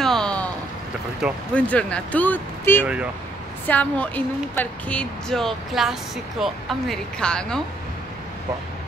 Buongiorno! Buongiorno a tutti! Siamo in un parcheggio classico americano.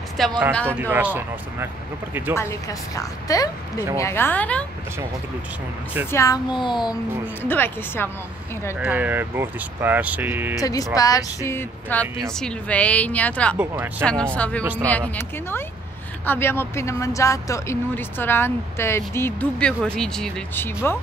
Stiamo Tanto diverso dal andando nostro, parcheggio. alle cascate del Siamo- Niagara. Siamo contro luce, siamo c'è- Siamo. mm. Dov'è che siamo in realtà? eh, boh, dispersi. cioè dispersi tra Pennsylvania. Pennsylvania, tra. Boh, vabbè, cioè non sapevamo neanche noi. Abbiamo appena mangiato in un ristorante di dubbio origini del cibo.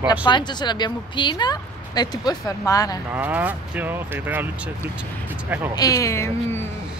Bah, La sì. pancia ce l'abbiamo piena e ti puoi fermare. Un attimo, aspetta, la luce, luce, luce. Eccolo qua. E,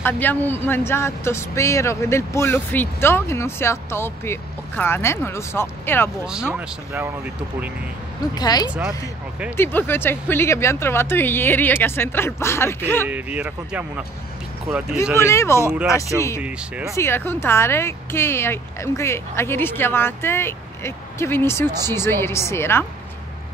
abbiamo mangiato, spero, del pollo fritto, che non sia topi o cane, non lo so, era buono. Versione sembravano dei topolini Ok. infilzati, ok? Tipo cioè, quelli che abbiamo trovato ieri a Central Park. E vi raccontiamo una piccola Vi volevo disavventura ah, che ho avuto sì, ieri sera. sì, raccontare che, eh, che a chi rischiavate eh, che venisse ucciso ieri sera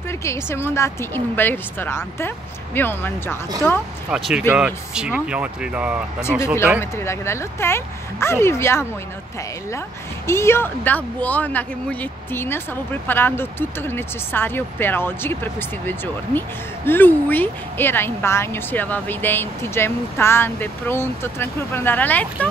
perché siamo andati in un bel ristorante, abbiamo mangiato A circa benissimo. 5 km da, dal 5 nostro hotel. km da- dall'hotel, arriviamo in hotel, io da buona che mogliettina stavo preparando tutto il necessario per oggi, per questi due giorni, lui era in bagno, si lavava i denti, già in mutande, pronto, tranquillo per andare a letto,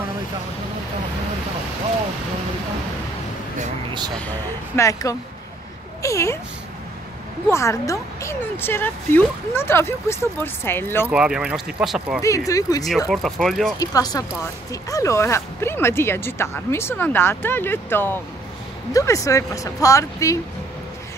Eh, non mi sa, però. ecco, e guardo e non c'era più, non trovo più questo borsello. E qua abbiamo i nostri passaporti. Dentro di cui il mio portafoglio. i passaporti. Allora, prima di agitarmi sono andata e gli ho detto dove sono i passaporti?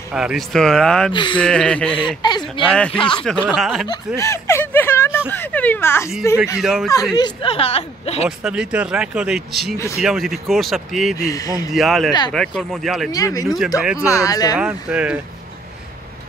Al ristorante. È Al sbiancato. ristorante. Ed erano rimasti 5 chilometri. al ristorante. Ho stabilito il record dei 5 km di corsa a piedi mondiale, Dai, record mondiale, mi 2 è minuti e mezzo al male. ristorante.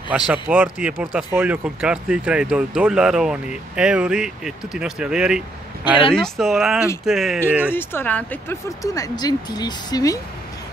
Passaporti e portafoglio con carte di credito, dollaroni, euro e tutti i nostri averi al ristorante. i- In un ristorante, per fortuna gentilissimi.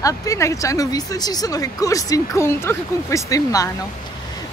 Appena che ci hanno visto ci sono che corsi incontro che con questo in mano.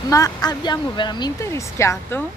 Ma abbiamo veramente rischiato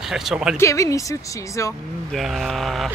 Eh, che venisse ucciso. Già.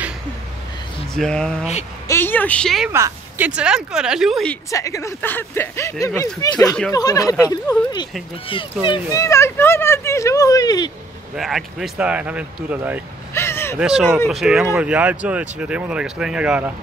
Già. E io scema che c'era ancora lui, cioè notate, Tengo mi fido ancora, ancora. di lui. Tengo tutto Mi io. fido ancora di lui. Beh, anche questa è un'avventura, dai. Adesso Un'avventura. proseguiamo col viaggio e ci vedremo dalle cascate di Niagara.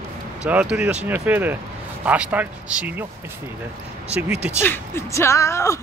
Ciao a tutti da Signor Fede. Hashtag Signo e Fede. Seguiteci. Ciao.